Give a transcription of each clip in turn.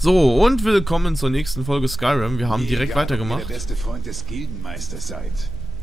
So, und willkommen zur nächsten Folge Skyrim. Wir haben direkt Egal, weitergemacht. Ob ihr der beste Freund des Gildenmeisters seid.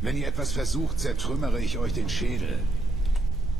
Wenn ihr etwas versucht, zertrümmere ich euch den Schädel.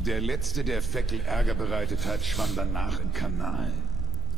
Der Letzte, der Feckel Ärger bereitet hat, schwamm danach im Kanal.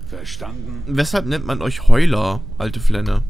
Verstanden? Weshalb nennt man euch Heuler, alte Flenne?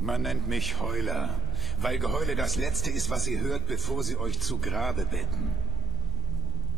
Man nennt mich Heuler, weil Geheule das Letzte ist, was ihr hört, bevor sie euch zu Grabe betten.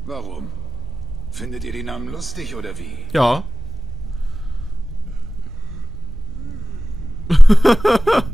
Warum? Findet ihr die Namen lustig oder wie? Ja.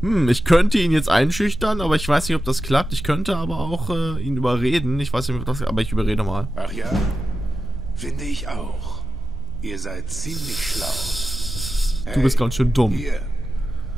hm, ich könnte ihn jetzt einschüchtern, aber ich weiß nicht, ob das klappt. Ich könnte aber auch äh, ihn überreden. Ich weiß nicht, ob das, aber ich überrede mal. Ach ja? Finde ich auch. Ihr seid ziemlich schlau. Du bist Hey, ganz schön dumm. Hier,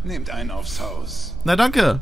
nehmt einen aufs Haus. Na danke.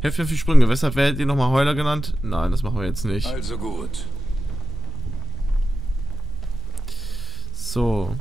Helft mir für die Sprünge. Weshalb werdet ihr nochmal Heuler genannt? Nein, das machen wir jetzt nicht. Also gut. So.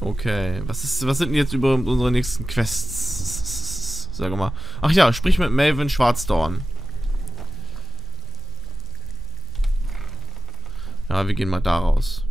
Okay. Was ist, was sind denn jetzt über unsere nächsten Quests? Sag mal. Ach ja, sprich mit Melvin Schwarzdorn. Ja, wir gehen mal da raus.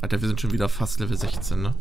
Alter, wir sind schon wieder fast Level 16, ne?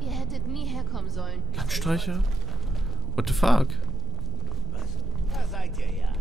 Ihr hättet nie herkommen sollen. Landstreicher? What the fuck? Da seid ihr ja.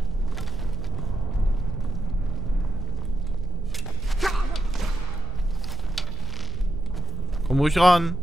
Komm ruhig ran.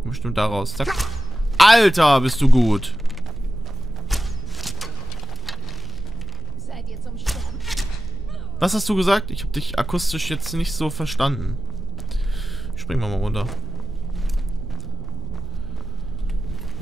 Komm bestimmt da raus. Zack. Alter, bist du gut. Was hast du gesagt? Ich habe dich akustisch jetzt nicht so verstanden. Springen wir mal runter.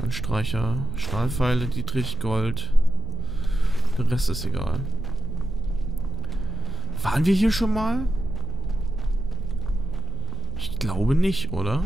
Ein Streicher, Stahlpfeile, Dietrich, Gold. Der Rest ist egal. Waren wir hier schon mal? Glaube nicht, oder?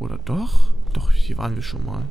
Oder doch? Doch, hier waren wir schon mal.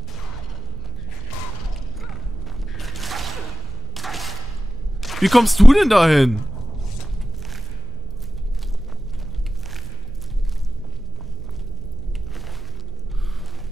Wie kommst du denn dahin?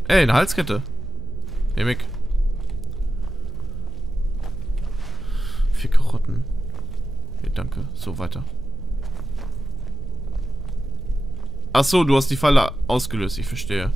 Ey, eine Halskette. Ich. Vier Karotten. Okay, danke. So, weiter. Ach so, du hast die Falle ausgelöst. Ich verstehe.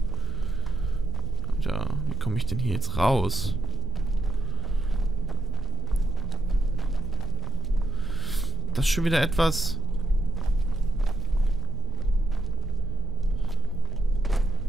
Ja, wie komme ich denn hier jetzt raus? Das ist schon wieder etwas...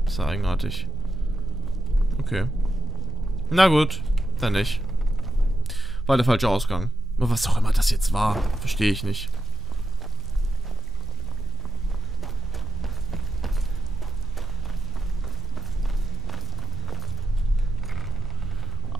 Ist ja eigenartig. Okay. Na gut, dann nicht. War der falsche Ausgang. Was auch immer das jetzt war, verstehe ich nicht.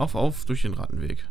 Auf, auf, durch den Rattenweg.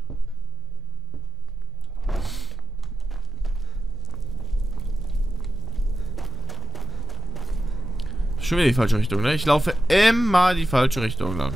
Schon wieder die falsche Richtung, ne? Ich laufe immer die falsche Richtung lang.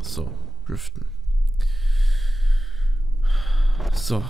So, driften. So.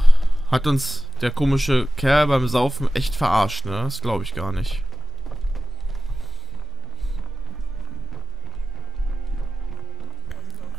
Hat uns der komische Kerl beim Saufen echt verarscht, ne? Das glaube ich gar nicht.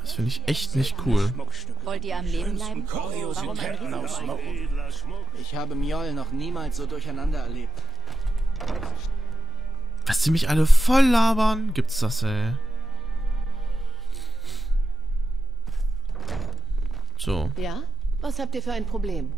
Das finde ich echt nicht cool. Wollt ihr am Leben bleiben? Warum. Ich habe Mjoll noch niemals so durcheinander erlebt. Was die mich alle voll labern? Gibt's das, ey? So, Ja? Was habt ihr für ein Problem?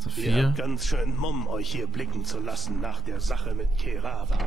So Ihr vier. habt ganz schön Mumm, euch hier blicken zu lassen nach der Sache mit Kerava.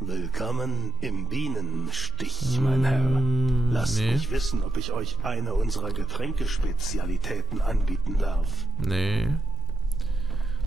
Willkommen im Bienenstich, mein Herr. Lasst nee. mich wissen, ob ich euch eine unserer Getränkespezialitäten anbieten darf. Nee.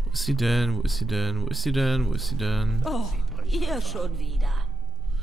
Wo ist sie denn? Wo ist sie denn? Wo ist sie denn? Wo ist sie denn? Oh, ihr schon wieder.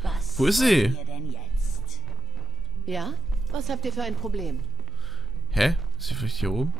Was Wo ist sie? ihr denn jetzt? Ja? Was habt ihr für ein Problem? Hä? Ist sie vielleicht hier oben?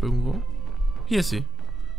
Irgendwo? Hier ist sie.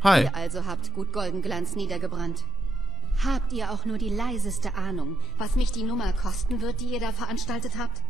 Hi. Ihr also habt gut Goldenglanz niedergebrannt. Habt ihr auch nur die leiseste Ahnung, was mich die Nummer kosten wird, die ihr da veranstaltet habt?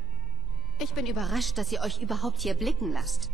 Ich bin überrascht, dass ihr euch überhaupt hier blicken lasst.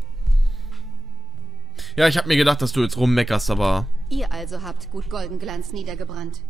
Ja, ich habe mir gedacht, dass du jetzt rummeckerst, aber... Ihr also habt gut Goldenglanz niedergebrannt.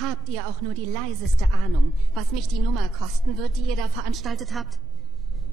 Habt ihr auch nur die leiseste Ahnung, was mich die Nummer kosten wird, die ihr da veranstaltet habt?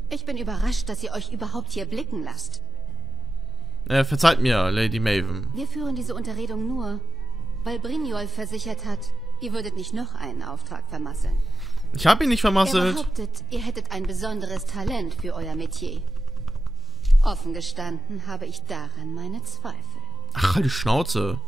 Ich bin überrascht, dass ihr euch überhaupt hier blicken lasst. Äh, verzeiht mir, Lady Maven. Wir führen diese Unterredung nur, weil Brignol versichert hat, ihr würdet nicht noch einen Auftrag vermasseln. Ich habe ihn nicht Er vermasselt. behauptet, ihr hättet ein besonderes Talent für euer Metier. Offen gestanden habe ich daran meine Zweifel. Ach, halt die Schnauze.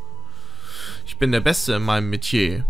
Ich bin der Beste in meinem Metier.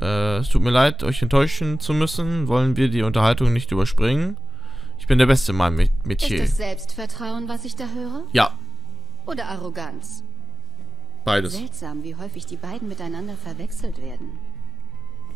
Äh, es tut mir leid, euch enttäuschen zu müssen. Wollen wir die Unterhaltung nicht überspringen? Ich bin der Beste in meinem Me- Ist Metier. es Selbstvertrauen, was ich da höre? Ja, Oder Arroganz? beides. Seltsam, wie häufig die beiden miteinander verwechselt werden.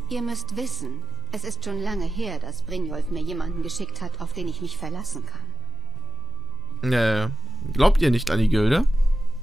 Ihr müsst wissen, es ist schon lange her, dass Brynjolf mir jemanden geschickt hat, auf den ich mich verlassen kann. Äh, glaubt ihr nicht an die Gilde?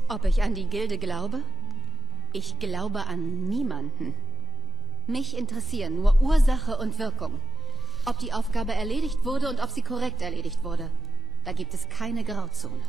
Ob ich an die Gilde glaube? Ich glaube an niemanden. Mich interessieren nur Ursache und Wirkung. Ob die Aufgabe erledigt wurde und ob sie korrekt erledigt wurde. Da gibt es keine Grauzone.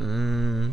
Äh,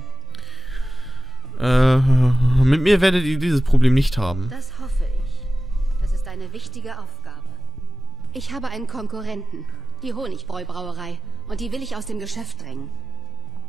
mit mir werdet ihr dieses Problem nicht haben. Das hoffe ich. Das ist eine wichtige Aufgabe. Ich habe einen Konkurrenten, die Honigbräu-Brauerei, und die will ich aus dem Geschäft drängen.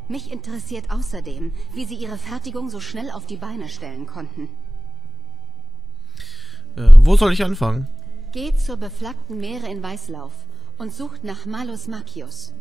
Mich interessiert außerdem, wie sie ihre Fertigung so schnell auf die Beine stellen konnten. Äh, wo soll ich anfangen? Geht zur beflaggten Meere in Weißlauf und sucht nach Malus Macius.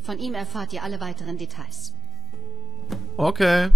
Von ihm erfahrt ihr alle weiteren Details. Okay.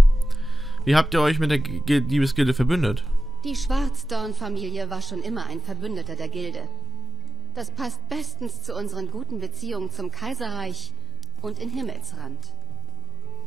Wie habt ihr euch mit der G Diebesgilde verbündet? Die Schwarzdorn-Familie war schon immer ein Verbündeter der Gilde. Das passt bestens zu unseren guten Beziehungen zum Kaiserreich und in Himmelsrand.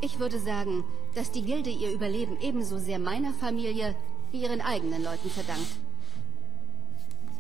Ich würde sagen, dass die Gilde ihr Überleben ebenso sehr meiner Familie wie ihren eigenen Leuten verdankt.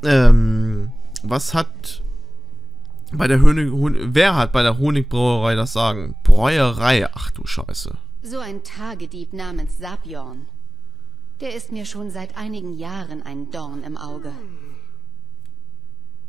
Ähm, was hat bei der Honig, Hon wer hat bei der Honigbrauerei das Sagen? Bräuerei, ach du Scheiße. So ein Tagedieb namens Sapjorn. Der ist mir schon seit einigen Jahren ein Dorn im Auge.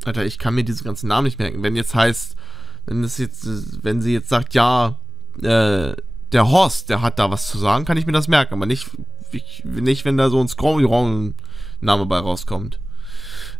Alter, ich kann mir diesen ganzen Namen nicht merken. Wenn jetzt heißt, wenn es jetzt, wenn sie jetzt sagt, ja, äh, der Horst, der hat da was zu sagen, kann ich mir das merken, aber nicht, ich, nicht wenn da so ein Scroll-Name bei rauskommt.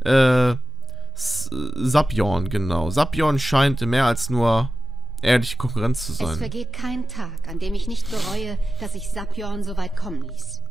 Äh, Sapjorn, genau. Sapjorn scheint mehr als nur ehrliche Konkurrenz zu Es sein. vergeht kein Tag, an dem ich nicht bereue, dass ich Sapjorn so weit kommen ließ.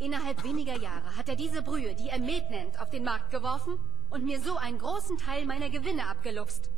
Innerhalb weniger Jahre hat er diese Brühe, die er Met nennt, auf den Markt geworfen und mir so einen großen Teil meiner Gewinne abgeluchst.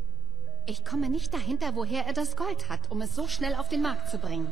Ich komme nicht dahinter, woher er das Gold hat, um es so schnell auf den Markt zu bringen.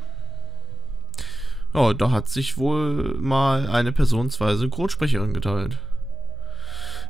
Ja, da hat sich wohl mal eine Person zwei Synchronsprecherin geteilt.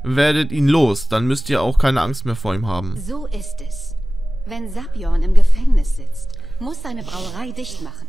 Werdet ihn los, dann müsst ihr auch keine Angst mehr vor ihm haben. So ist es. Wenn Sapjorn im Gefängnis sitzt, muss seine Brauerei dicht machen.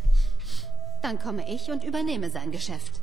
Dann komme ich und übernehme sein Geschäft.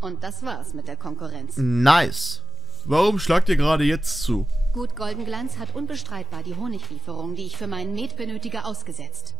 Und das war's mit der Konkurrenz. Nice. Warum schlagt ihr gerade jetzt zu? Gut Goldenglanz hat unbestreitbar die Honiglieferung, die ich für meinen Met benötige, ausgesetzt.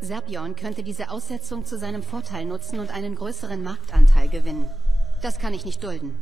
Sapjorn könnte diese Aussetzung zu seinem Vorteil nutzen und einen größeren Marktanteil gewinnen. Das kann ich nicht dulden.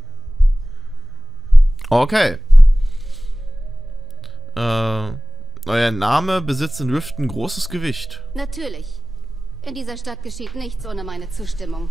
Okay. Äh, euer Name besitzt in Riften großes Gewicht. Natürlich. In dieser Stadt geschieht nichts ohne meine Zustimmung.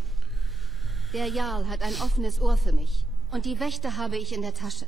Der Jarl hat ein offenes Ohr für mich. Und die Wächter habe ich in der Tasche.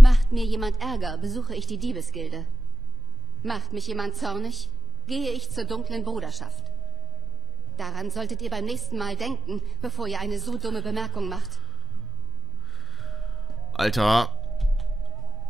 Macht mir jemand Ärger, besuche ich die Diebesgilde. Macht mich jemand zornig, gehe ich zur dunklen Bruderschaft. Daran solltet ihr beim nächsten Mal denken, bevor ihr eine so dumme Bemerkung macht. Alter,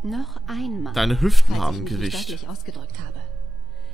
Noch einmal. Deine Hüften falls haben Gewicht. deutlich ausgedrückt habe.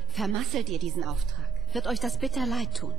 Vermasselt ihr diesen Auftrag, wird euch das bitter leid tun.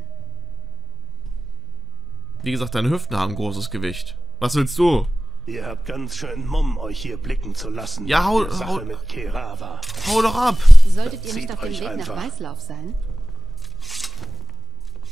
wie gesagt, deine Hüften haben großes Gewicht. Was willst du? Ihr habt ganz schön Mumm, euch hier blicken zu lassen. Ja, hau- hau- mit Kerava. Hau doch ab! Solltet ihr nicht auf dem Weg einfach. nach Weißlauf sein?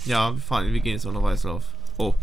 Ja, wir fahren, wir gehen jetzt auch nach Weißlauf. Oh.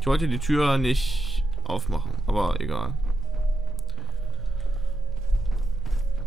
Ich wollte die Tür nicht aufmachen, aber egal.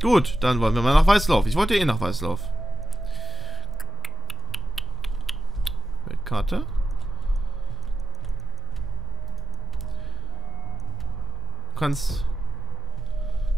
Gut, dann wollen wir mal nach Weißlauf. Ich wollte eh nach Weißlauf. Weltkarte. Du kannst...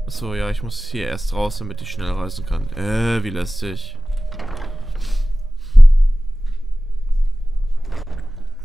Achso, ja, ich muss hier erst raus, damit ich schnell reisen kann. Äh, wie lästig.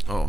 Oh.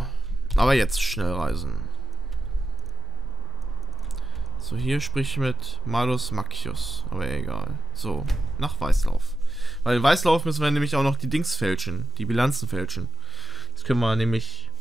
Aber jetzt schnell reisen. So, hier sprich ich mit Malus Macchius. Aber egal. So, nach Weißlauf. Weil in Weißlauf müssen wir nämlich auch noch die Dings fälschen. Die Bilanzen fälschen. Das können wir nämlich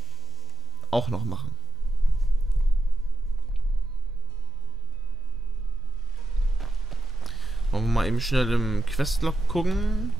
auch noch machen. Wollen wir mal eben schnell im Questlog gucken.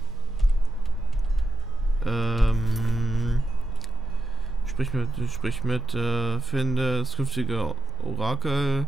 Ähm, sprich mit, sprich mit, äh, finde das künftige Orakel,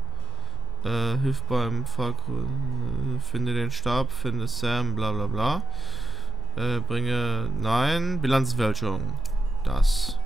äh, hilf beim Fuck, äh, finde den Stab, finde Sam, bla bla bla. Äh, bringe, nein, Bilanzfälschung. Das.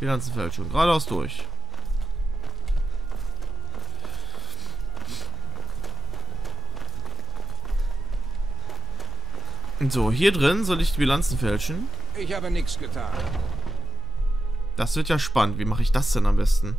Bilanzenfälschung, geradeaus durch. So, hier drin soll ich die Bilanzen fälschen. Ich habe nichts getan. Das wird ja spannend. Wie mache ich das denn am besten?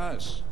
Was?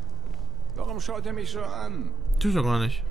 Warum schaut er mich so an? Tue ich doch gar nicht.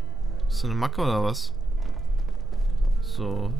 Ist das eine Macke oder was? So.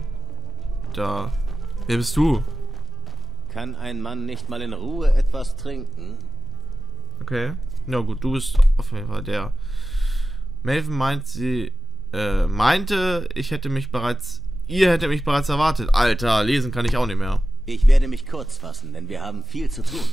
Da. Wer bist du? Kann ein Mann nicht mal in Ruhe etwas trinken? Okay. Ja gut, du bist auf jeden Fall der. Maven meint sie, äh, meinte, ich hätte mich bereits, ihr hättet mich bereits erwartet. Alter, lesen kann ich auch nicht mehr. Ich werde mich kurz fassen, denn wir haben viel zu tun.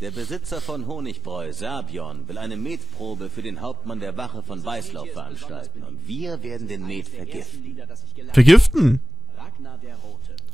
Der Besitzer von Honigbräu, Sabion, will eine Metprobe für den Hauptmann der Wache von Weißlauf veranstalten und wir werden den Met vergiften. Vergiften?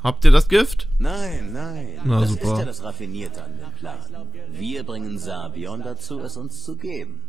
Habt ihr das Gift? Nein, nein. Na, das super. ist ja das Raffinierte an dem Plan. Wir bringen Sabion dazu, es uns zu geben.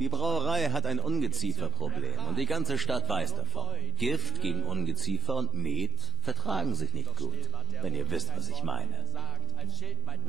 Die Brauerei hat ein Ungezieferproblem und die ganze Stadt weiß davon. Gift gegen Ungeziefer und Met vertragen sich nicht gut, wenn ihr wisst, was ich meine.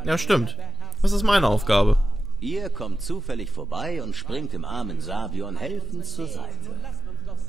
Ja, stimmt. Was ist meine Aufgabe? Ihr kommt zufällig vorbei und springt dem armen Sabion helfend zur Seite.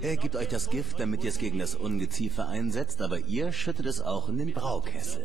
Er gibt euch das Gift, damit ihr es gegen das Ungeziefer einsetzt, aber ihr schüttet es auch in den Braukessel.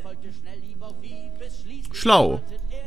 Schlau.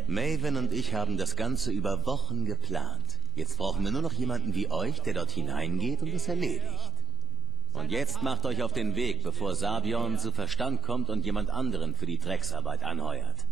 Maven und ich haben das Ganze über Wochen geplant. Jetzt brauchen wir nur noch jemanden wie euch, der dort hineingeht und es erledigt. Und jetzt macht euch auf den Weg, bevor Sabion zu Verstand kommt und jemand anderen für die Drecksarbeit anheuert.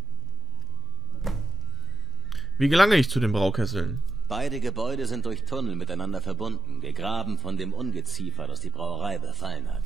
Wie gelange ich zu den Braukesseln? Beide Gebäude sind durch Tunnel miteinander verbunden, gegraben von dem Ungeziefer, das die Brauerei befallen hat.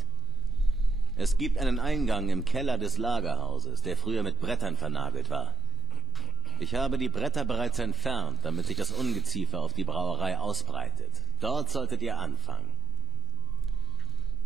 Es gibt einen Eingang im Keller des Lagerhauses, der früher mit Brettern vernagelt war. Ich habe die Bretter bereits entfernt, damit sich das Ungeziefer auf die Brauerei ausbreitet. Dort solltet ihr anfangen.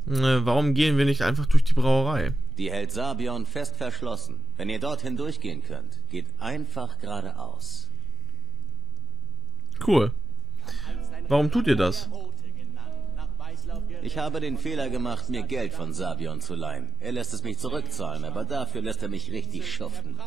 Äh, warum gehen wir nicht einfach durch die Brauerei? Die hält Sabion fest verschlossen. Wenn ihr dorthin durchgehen könnt, geht einfach geradeaus. Cool. Warum tut ihr das? Ich habe den Fehler gemacht, mir Geld von Sabion zu leihen. Er lässt es mich zurückzahlen, aber dafür lässt er mich richtig schuften.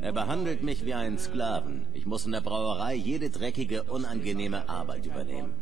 Er behandelt mich wie einen Sklaven. Ich muss in der Brauerei jede dreckige, unangenehme Arbeit übernehmen.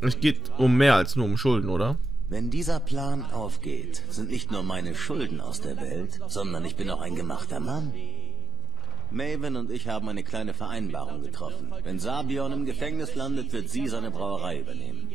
Es geht um mehr als nur um Schulden, oder? Wenn dieser Plan aufgeht, sind nicht nur meine Schulden aus der Welt, sondern ich bin auch ein gemachter Mann. Maven und ich haben eine kleine Vereinbarung getroffen. Wenn Sabion im Gefängnis landet, wird sie seine Brauerei übernehmen.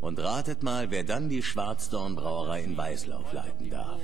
Und ratet mal, wer dann die Schwarzdorn Brauerei in Weißlauf leiten darf.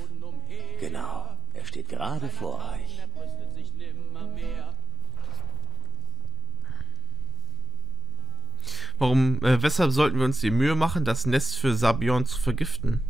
Genau, er steht gerade vor euch. Warum, äh, weshalb sollten wir uns die Mühe machen, das Nest für Sabion zu vergiften?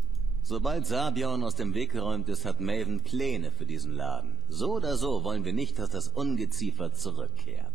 Sobald Sabion aus dem Weg geräumt ist, hat Maven Pläne für diesen Laden. So oder so wollen wir nicht, dass das Ungeziefer zurückkehrt.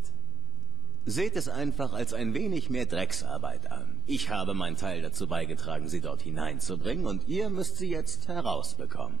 Seht es einfach als ein wenig mehr Drecksarbeit an. Ich habe meinen Teil dazu beigetragen, sie dort hineinzubringen und ihr müsst sie jetzt herausbekommen.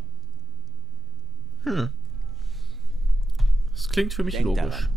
Das klingt für mich Denkt logisch. daran,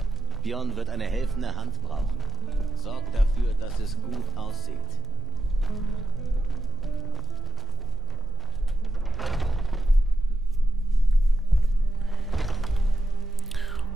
Björn wird eine helfende Hand brauchen. Sorgt dafür, dass es gut aussieht.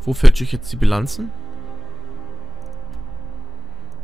Wo fälsche ich jetzt die Bilanzen?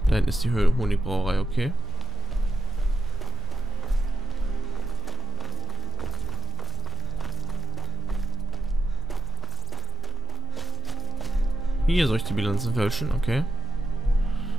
Da hinten ist die Honigbrauerei, okay. Hier soll ich die Bilanzen fälschen, okay.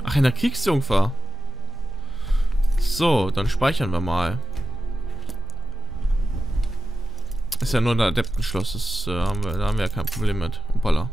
Ach, in der Kriegsjungfer. So. Dann speichern wir mal. Ist ja nur ein Adeptenschloss, das, äh, haben wir, da haben wir ja kein Problem mit. Hoppala.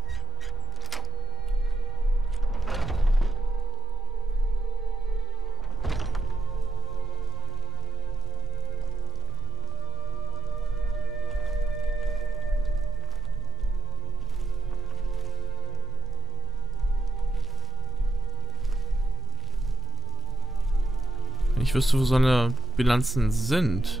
Wenn ich wüsste, wo so eine Bilanzen sind.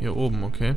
Hier oben, okay.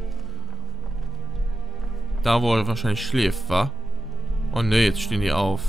Da, wo er wahrscheinlich schläft, wa? Oh ne, jetzt stehen die auf.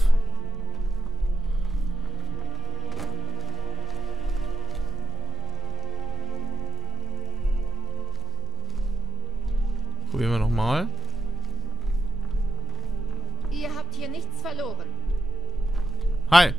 Hi.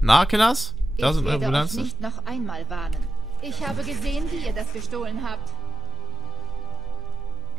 Na, Kenners? Da ich sind eure Bilanzen. nicht noch einmal warnen. Ich habe gesehen, wie ihr das gestohlen habt.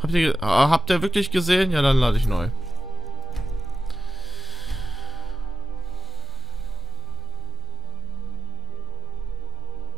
Habt ihr, ah, habt ihr wirklich gesehen? Ja, dann lade ich neu.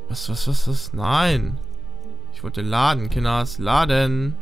Was, was, was, was? Nein. Ich wollte laden, Kinders. Laden.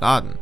Laden.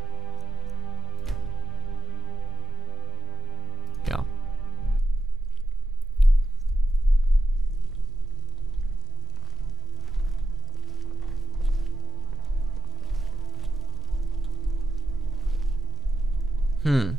Hm.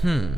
Hm.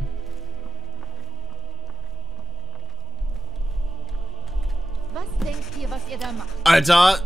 Was denkt ihr, was ihr da macht? Alter,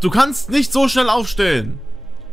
du kannst nicht so schnell aufstellen.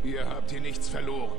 Ihr habt hier nichts verloren.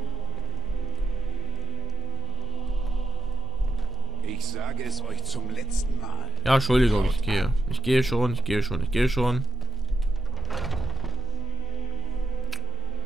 Ich sage es euch zum letzten Mal. Ja, Entschuldigung, ich gehe. Ich gehe schon, ich gehe schon, ich gehe schon.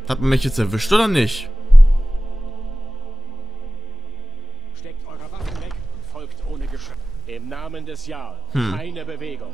Hat man mich jetzt erwischt oder nicht? Steckt eure Waffen weg und folgt ohne Geschrei. Im Namen des Jarl. Hm. Keine Bewegung.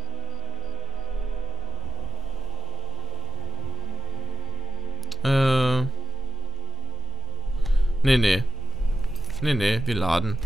Äh. Nee, nee. Nee, nee, wir laden.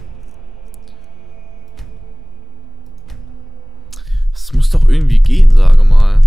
Das muss doch irgendwie gehen, sage mal.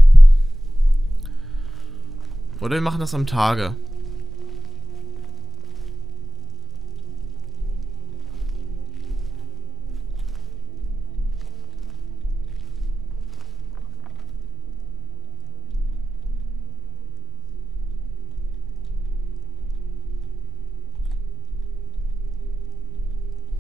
Oder wir machen das am Tage.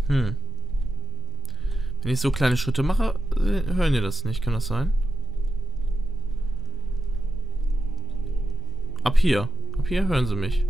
Hm. Wenn ich so kleine Schritte mache, hören die das nicht. Kann das sein? Ab hier. Ab hier hören sie mich.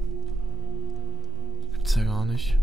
Gibt's ja gar nicht.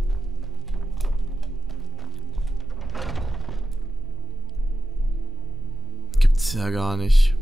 Gibt's ja gar nicht.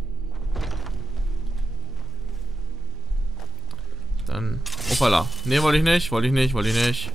Dann. Opala. Ne, wollte ich nicht. Wollte ich nicht. Wollte ich nicht.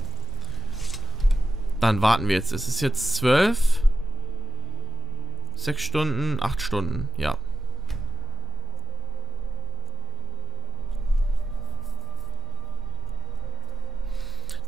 Dann warten wir jetzt. Es ist jetzt zwölf. Sechs Stunden, acht Stunden. Ja.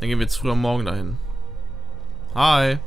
Dann gehen wir jetzt früh am Morgen dahin. Hi.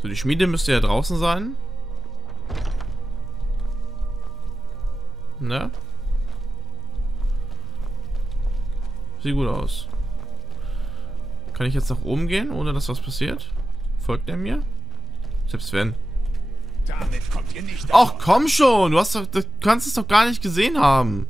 So, die Schmiede müsste ja draußen sein. Ne? Sieht gut aus. Kann ich jetzt nach oben gehen, ohne dass was passiert? Folgt er mir? Selbst wenn. Ach komm schon, du hast doch, du kannst es doch gar nicht gesehen haben.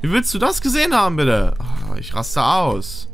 Wie willst du das gesehen haben, bitte? Ah, ich raste aus.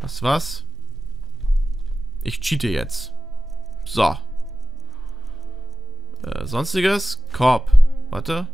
Was, was? Ich cheate jetzt. So. Äh, sonstiges? Korb. Warte.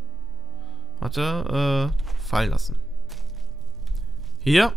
Warte, äh, fallen lassen. Hier.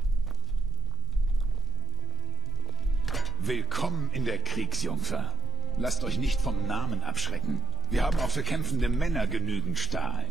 Willkommen in der Kriegsjungfer. Lasst euch nicht vom Namen abschrecken. Wir haben auch für kämpfende Männer genügend Stahl.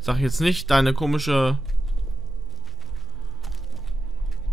Sag jetzt nicht deine komische...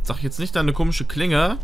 Sag jetzt nicht deine komische Klinge.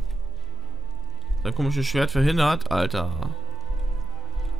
Sein komisches Schwert verhindert. Alter.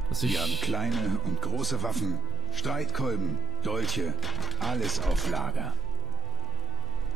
Dass Wir ich... haben kleine und große Waffen, Streitkolben, Dolche, alles auf Lager.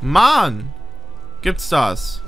Mann! Gibt's das?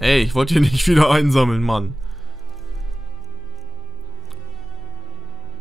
Ey, ich wollte hier nicht wieder einsammeln, Mann.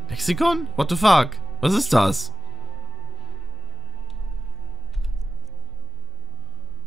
Lexikon? What the fuck? Was ist das?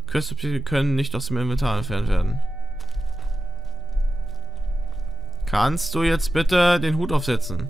Questobjekte können nicht aus dem Inventar entfernt werden. Kannst du jetzt bitte den Hut aufsetzen?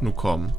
Nur komm.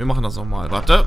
Wir machen das nochmal. Warte.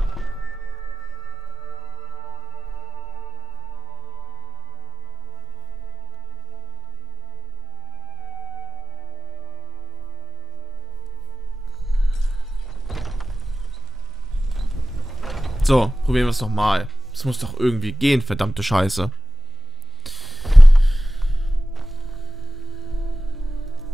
So, probieren wir es nochmal. Es muss doch irgendwie gehen, verdammte Scheiße.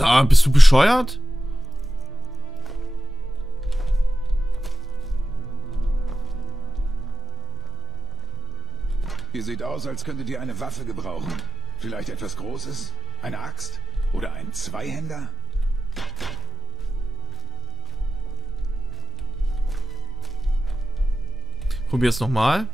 So, bist du bescheuert? Ihr sieht aus, als könntet ihr eine Waffe gebrauchen. Vielleicht etwas Großes? Eine Axt? Oder ein Zweihänder? Probier es nochmal.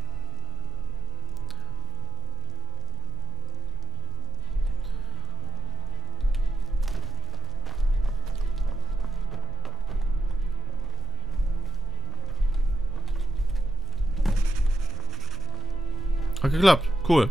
Geklappt. Cool.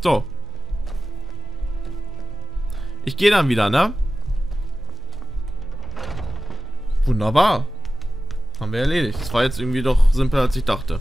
So. Ich gehe dann wieder, ne? Wunderbar. Haben wir erledigt. Das war jetzt irgendwie doch simpler, als ich dachte.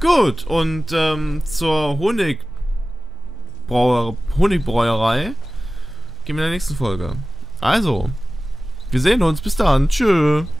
Gut, und ähm, zur Honigbrauer Honigbräuerei gehen wir in der nächsten Folge. Also, wir sehen uns. Bis dann. Tschö.